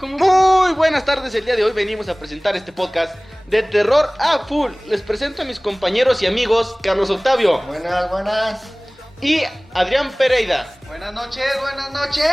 Muy buenas tardes, el día de hoy venimos a presentar este podcast de terror a full. Les presento a mis compañeros y amigos Carlos Octavio Buenas, buenas. y Adrián Pereira. Buenas noches, buenas noches.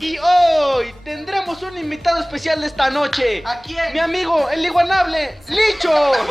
Y hoy tendremos un invitado especial de esta noche. ¿A quién? Mi amigo, el iguanable, Licho.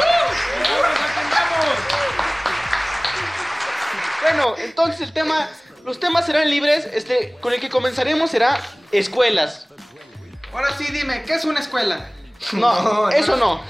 Bueno, entonces el tema, los temas serán libres. Este, con el que comenzaremos será escuelas. Ahora sí, dime, ¿qué es una escuela? No, No, eso no.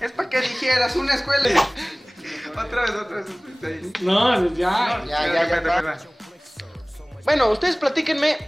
Es para que dijeras una escuela. otra vez, otra vez. No, ya. Ya, ya, ya, ya. Bueno, ustedes platíquenme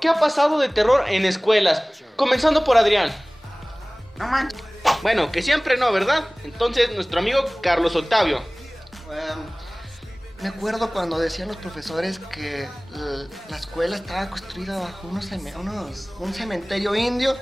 qué ha pasado de terror en escuelas. Comenzando por Adrián. No manches. Bueno, que siempre no, ¿verdad? Entonces, nuestro amigo Carlos Octavio. Bueno, me acuerdo cuando decían los profesores que la escuela estaba construida bajo unos unos- un cementerio indio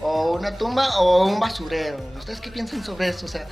o una tumba o un basurero. ¿Ustedes qué piensan sobre eso? O sea,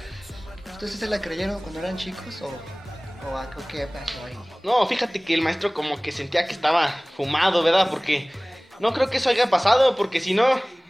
¿ustedes se la creyeron cuando eran chicos o, o, a- o qué pasó ahí? No, fíjate que el maestro como que sentía que estaba fumado, ¿verdad? Porque no creo que eso haya pasado, porque si no...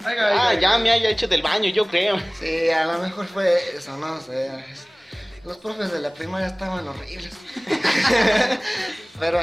Oiga, ah, oiga, ya oiga. me haya hecho del baño, yo creo. Sí, a lo mejor fue eso, no sé. Los profes de la primaria estaban horribles. Pero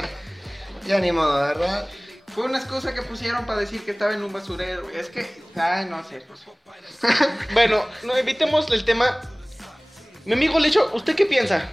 ya ni modo, ¿verdad? Fue una excusa que pusieron para decir que estaba en un basurero. Es que, ay, no sé. Pues. Bueno, no evitemos el tema. Mi amigo Licho, ¿usted qué piensa?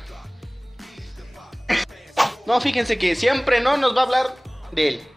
No, fíjense que siempre no nos va a hablar de él.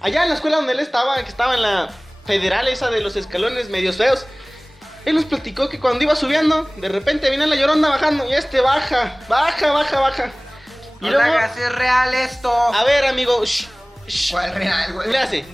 Allá en la escuela donde él estaba, que estaba en la federal esa de los escalones medios feos, él nos platicó que cuando iba subiendo, de repente viene la llorona bajando y este baja, baja, baja, baja. Y No luego, hagas, es real esto. a ver amigo, shh, shh, ¿Cuál real, güey? hace.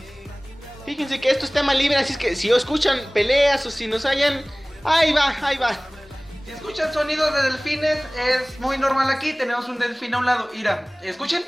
Fíjense que esto es tema libre, así es que si escuchan peleas o si nos hallan, ahí va, ahí va. Si escuchan sonidos de delfines, es muy normal aquí. Tenemos un delfín a un lado. Mira, ¿escuchen?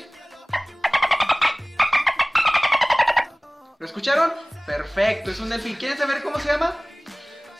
¿Lo escucharon? Perfecto, es un delfín. ¿Quieren saber cómo se llama?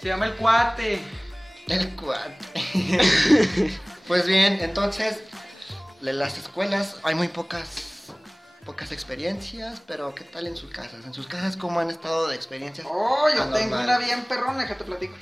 Se llama el cuate. El cuate. pues bien, entonces, de las escuelas hay muy pocas pocas experiencias, pero ¿qué tal en sus casas? En sus casas, ¿cómo han estado de experiencias? Oh, yo tengo una bien perrona, déjate platico.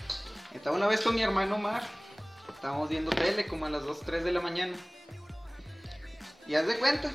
Estaba una vez con mi hermano Omar. Estábamos viendo tele como a las 2, 3 de la mañana. Y haz de cuenta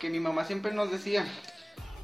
que mi mamá siempre nos decía,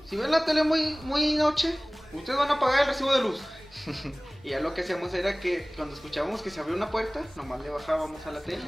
si ven la tele muy, muy noche, ustedes van a pagar el recibo de luz. y ya lo que hacíamos era que cuando escuchábamos que se abrió una puerta, nomás le bajábamos a la tele.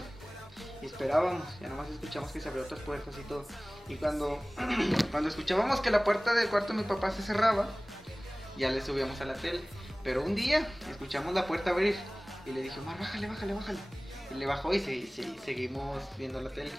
Y esperábamos, ya nomás escuchamos que se abrió otras puertas y todo. Y cuando, cuando escuchábamos que la puerta del cuarto de mi papá se cerraba, ya le subíamos a la tele. Pero un día escuchamos la puerta abrir y le dije, Omar, bájale, bájale, bájale. Y le bajó y, se- y se- seguimos viendo la tele.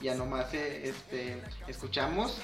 Ya nomás eh, este, escuchamos.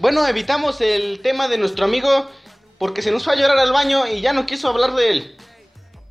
Bueno, evitamos el tema de nuestro amigo porque se nos fue a llorar al baño y ya no quiso hablar de él.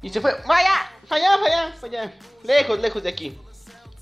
Y se fue, vaya, vaya, vaya, vaya, lejos, lejos de aquí.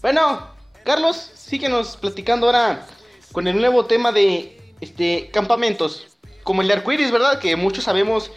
Bueno, Carlos, síguenos platicando ahora con el nuevo tema de este campamentos. Como el de arcoiris, ¿verdad? Que muchos sabemos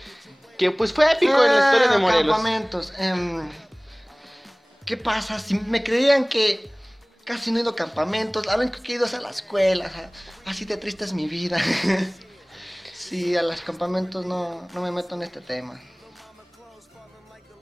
que pues fue épico en la historia de Ah, Morelos. Campamentos. em, ¿Qué pasa? Si me creían que casi no he ido a campamentos, la única que he ido a la escuela. Así de triste es mi vida. sí, a los campamentos no, no me meto en este tema.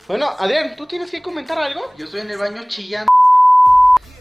Bueno, Adrián, ¿tú tienes que comentar algo? Yo estoy en el baño chillando.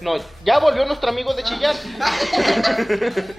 No, ya volvió nuestro amigo de chillar.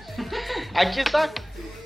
Aquí está.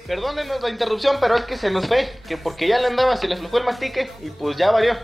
Perdónenos la interrupción, pero es que se nos fue. Que porque ya le andaba, se le aflojó el mastique y pues ya valió.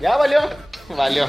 Ya valió. Valió.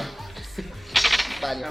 Vale.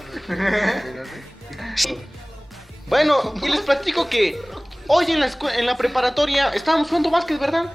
Bueno, y les platico que hoy en la, en la preparatoria estábamos jugando básquet, ¿verdad?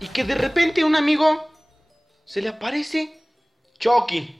Y que de repente un amigo se le aparece Chucky.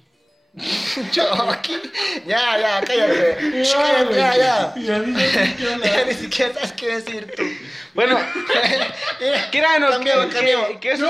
Chucky. Ya, ya, cállate. Cállate, ya, ya. Ya que hola. Ya ni siquiera sabes qué decir tú. Bueno, créanos que, Cambió, que- cambió. que es-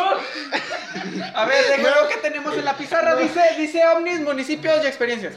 A ver, déjame lo que tenemos en la pizarra. Dice, dice ovnis, municipios y experiencias.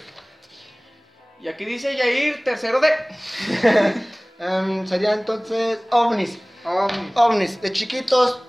Y aquí dice Yair, tercero de... Em, sería entonces ovnis. Ovnis. ovnis, de chiquitos.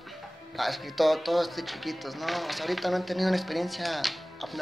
Ah, es que todo, todos de chiquitos, ¿no? O sea, ahorita no han tenido una experiencia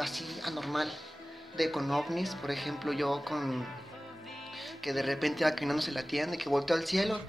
así anormal de con ovnis. Por ejemplo, yo con. que de repente iba caminándose la tienda y que volteo al cielo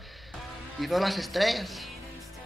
y veo las estrellas.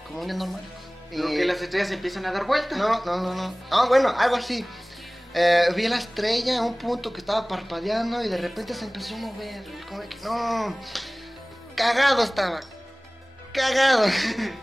como un día normal. Y- que las estrellas empiezan a dar vuelta. No, no, no, no. Ah, bueno, algo así. Eh, vi la estrella, un punto que estaba parpadeando y de repente se empezó a mover. Como que, no, cagado estaba. Cagado.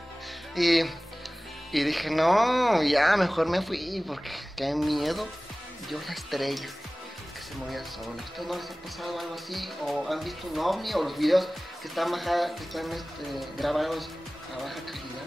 y, y dije, no, ya, mejor me fui porque qué miedo. Yo la estrella que se movía sola. ¿A ustedes no les ha pasado algo así? ¿O han visto un ovni o los videos que están, baja, que están este, grabados a baja calidad?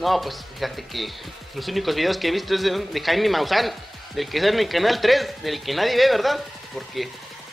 No, pues fíjate que los únicos videos que he visto es de, Jaime Maussan, del que sale en el canal 3, del que nadie ve, ¿verdad? Porque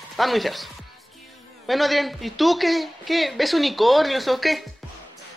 están muy feos. Bueno, Adrián, ¿y tú qué? ¿Qué? ¿Ves unicornios o qué?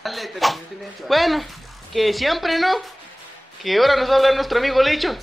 Dale, silencio. Bueno, que siempre no. Que ahora nos va a hablar nuestro amigo Licho.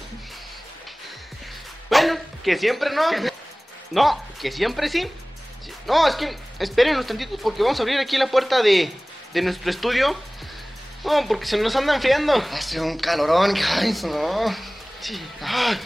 Bueno, que siempre no. No, que siempre sí. No, es que esperen un tantito porque vamos a abrir aquí la puerta de, de nuestro estudio. No, porque se nos andan enfriando. Hace un calorón, ay, no. Sí. Ay,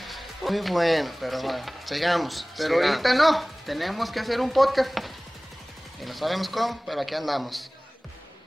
Muy bueno, pero bueno, sigamos. Pero sigamos. ahorita no, tenemos que hacer un podcast. Y no sabemos cómo, pero aquí andamos.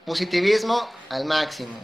Positivismo al máximo,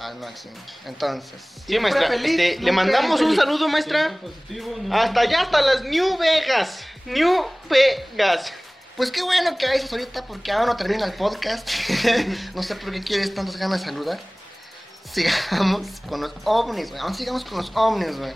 al máximo. Entonces, Sí, maestra. feliz, este, le mandamos un saludo, maestra. Positivo, no- Hasta allá, hasta las New Vegas. New Vegas. pues qué bueno que avisas ahorita porque ahora no termina el podcast. no sé por qué quieres tantas ganas de saludar. Sigamos con los ovnis, güey. Aún sigamos con los ovnis, güey.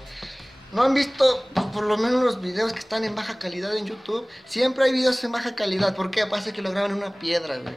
¿No han visto pues, por lo menos los videos que están en baja calidad en YouTube? Siempre hay videos en baja calidad. ¿Por qué? Pasa que lo graban en una piedra, güey.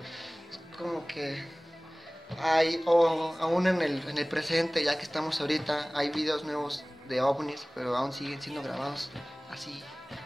Es como que hay, o aún en el, en el presente, ya que estamos ahorita, hay videos nuevos de ovnis, pero aún siguen siendo grabados así.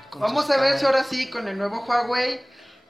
con Vamos a ver si ahora sí con el nuevo Huawei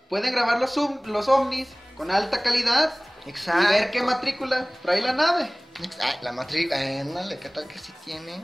pueden grabar los, los ovnis con alta calidad Exacto. y ver qué matrícula trae la nave. Ex- ah, la matrícula, eh, ¿qué tal que sí tiene?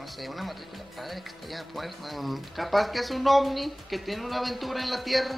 No sé, una matrícula padre que está puesta. mm, Capaz que es un ovni que tiene una aventura en la Tierra,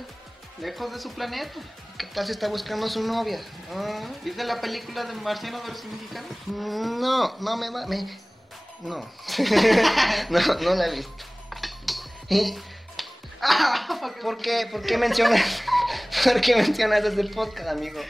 lejos de su planeta. ¿Qué tal si está buscando a su novia? Ah, ¿Viste la película de Marciano versus Mexicano? mm, no, no me va. Me, no. no, no la he visto. ¿Y por qué, por qué mencionas? ¿Por qué mencionas desde el podcast, amigo?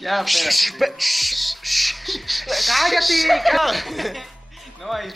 Ya, espérate. ¡Cállate! cállate. No, ahí.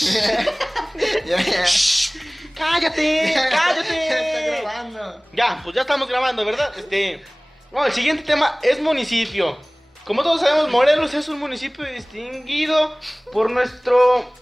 ya, ya. ¡Cállate! Está ¡Cállate! grabando. Ya, pues ya estamos grabando, ¿verdad? Este. Bueno, el siguiente tema es municipio. Como todos sabemos, Morelos es un municipio distinguido por nuestro.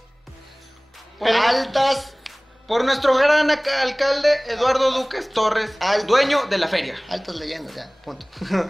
Altas, Por nuestro gran alcalde Eduardo Duques Torres, Al- dueño de la feria. altas leyendas, ya, punto.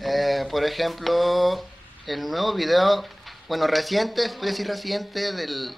Eh, por ejemplo, el nuevo video, bueno, reciente, puede decir reciente, del,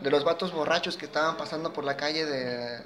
de los vatos borrachos que estaban pasando por la calle de,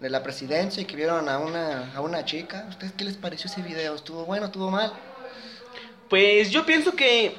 de la presidencia y que vieron a una, a una chica. ¿Ustedes qué les pareció ese video? ¿Estuvo bueno, estuvo mal? Pues yo pienso que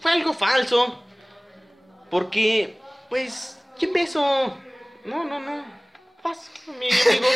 fue algo falso. Porque, pues, ¿quién ve eso? No, no, no. Paz, mi amigo.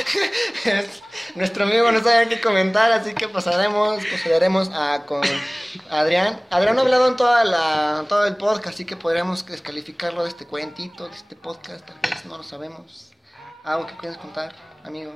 Nuestro amigo no sabe qué comentar, así que pasaremos, procederemos a con Adrián. Adrián no ha hablado en toda la, todo el podcast, así que podremos descalificarlo de este cuentito, de este podcast, tal vez, no lo sabemos. ¿Algo que quieres contar, amigo?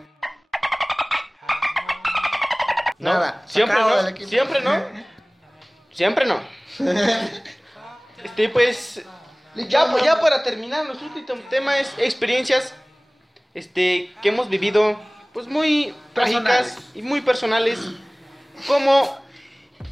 No, Nada. Siempre no. Siempre no. Siempre no. Este, pues. Ya, pues, ya para terminar, nuestro último tema es experiencias este, que hemos vivido, pues muy Personales. trágicas y muy personales, como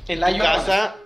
en La casa,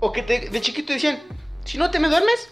o que te- de chiquito decían, si no te me duermes,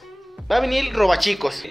va a venir el robachicos.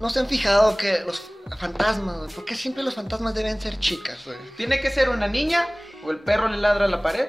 ¿No se han fijado que los fantasmas, güey? ¿Por qué siempre los fantasmas deben ser chicas, güey? Tiene que ser una niña, o el perro le ladra a la pared,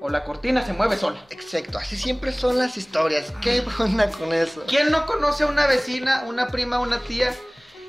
o la cortina se mueve sola. Exacto, así siempre son las historias. ¿Qué onda con eso? ¿Quién no conoce a una vecina, una prima, una tía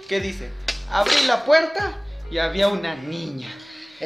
que dice, abrí la puerta y había una niña?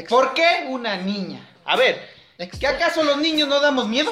¿Por qué una niña? A ver, ¿Que acaso los niños no damos miedo?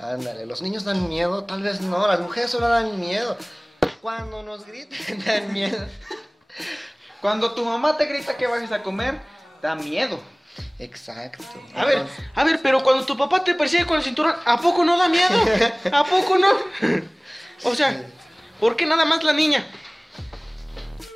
Ándale, los niños dan miedo, tal vez no, las mujeres solo dan miedo. Cuando nos griten dan miedo. Cuando tu mamá te grita que vayas a comer, da miedo. Exacto. a ver, a ver, pero cuando tu papá te persigue con el cinturón, ¿a poco no da miedo? ¿A poco no? O sea, ¿por qué nada más la niña?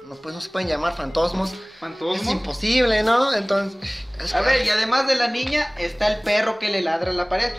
No, pues no se pueden llamar fantosmos. Fantasma. Es imposible, ¿no? Entonces. es A que- ver, y además de la niña, está el perro que le ladra a la pared.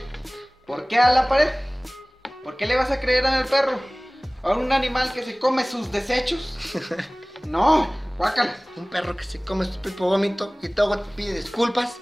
¿Por qué a la pared? ¿Por qué le vas a creer al perro? ¿A un animal que se come sus desechos? No, guácala. Un perro que se come su propio vómito y luego te pide disculpas.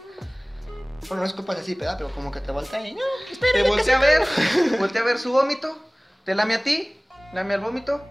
Bueno, no es culpas así, ¿verdad? Pero como que te voltea y. No, Te voltea a ver, voltea a ver su vómito, te lame a ti, lame al vómito,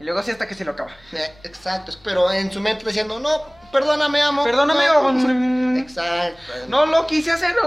y luego así hasta que se lo acaba. Eh, Exacto, pero en su mente diciendo, no, perdóname, amo. Perdóname, no. o- Exacto. No lo quise hacer.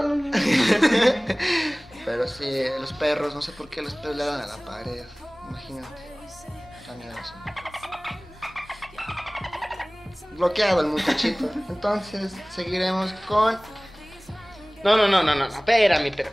Pero sí, los perros, no sé por qué los perros le dan a la pared. Imagínate. Eso. Bloqueado el muchachito. Entonces, seguiremos con. No, no, no, no, no, no, espérame, pero.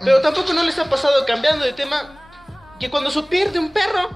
Pero tampoco no les ha pasado cambiando de tema que cuando se pierde un perro,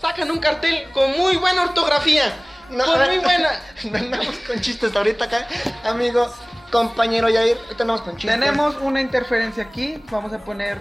sacan un cartel con muy buena ortografía. No, con muy buena. No andamos con chistes ahorita acá, amigo, compañero Yair. Ahorita andamos con chistes. Tenemos una interferencia aquí, vamos a poner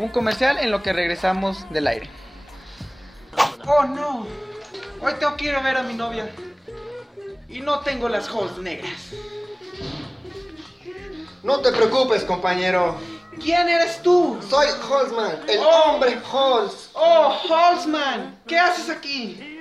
un comercial en lo que regresamos del aire. Oh no, hoy tengo que ir a ver a mi novia y no tengo las holes negras. No te preocupes, compañero. ¿Quién eres tú? Soy Holzman, el Oh. hombre Holz. Oh, Holzman, ¿qué haces aquí?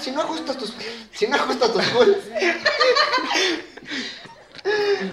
Si no ajustas tus. Si no ajustas tus cool.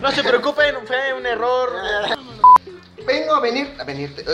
No se preocupen, fue un error. Vengo a venir. A venirte.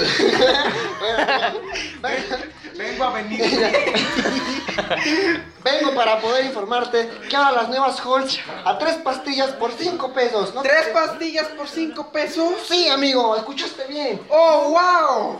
Vengo a venir. Vengo para poder informarte que ahora las nuevas Halls a tres pastillas por cinco pesos. ¿no? ¿Tres pastillas por cinco pesos? Sí, amigo, escuchaste bien. Oh, wow.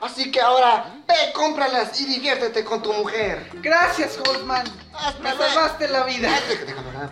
Así que ahora ve, cómpralas y diviértete con tu mujer. Gracias, Holzman. Hasta Me luego. salvaste la vida.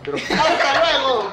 Pero- Hasta luego.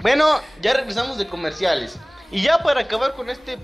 Bueno, ya regresamos de comerciales. Y ya para acabar con este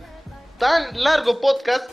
tan largo podcast,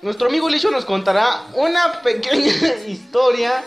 nuestro amigo Licho nos contará una pequeña historia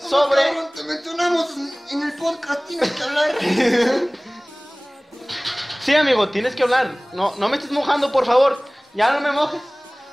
sobre. Cabrón, Te mencionamos en el podcast, tienes que hablar. Sí, amigo, tienes que hablar. No, no me estés mojando, por favor. Ya no me mojes.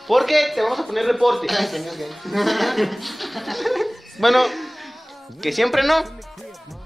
Porque te vamos a poner reporte. Ay, señor gay. Bueno, que siempre no.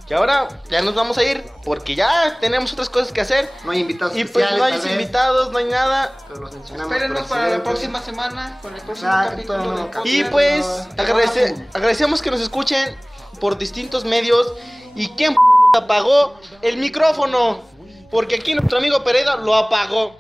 Que ahora ya nos vamos a ir porque ya tenemos otras cosas que hacer. No hay invitados Y pues no hay invitados, no hay nada. pero los mencionamos Espérenos para la próxima semana con el próximo Exacto. capítulo. Y pues agradece- agradecemos que nos escuchen por distintos medios. ¿Y quién p- apagó el micrófono? Porque aquí nuestro amigo Pereira lo apagó.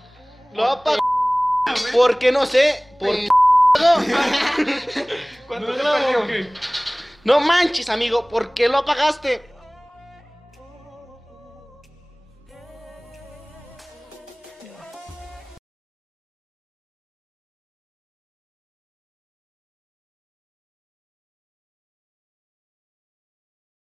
Lo apagó. Porque no sé. Por. ¿Cuánto No? No manches, amigo. ¿Por qué lo apagaste?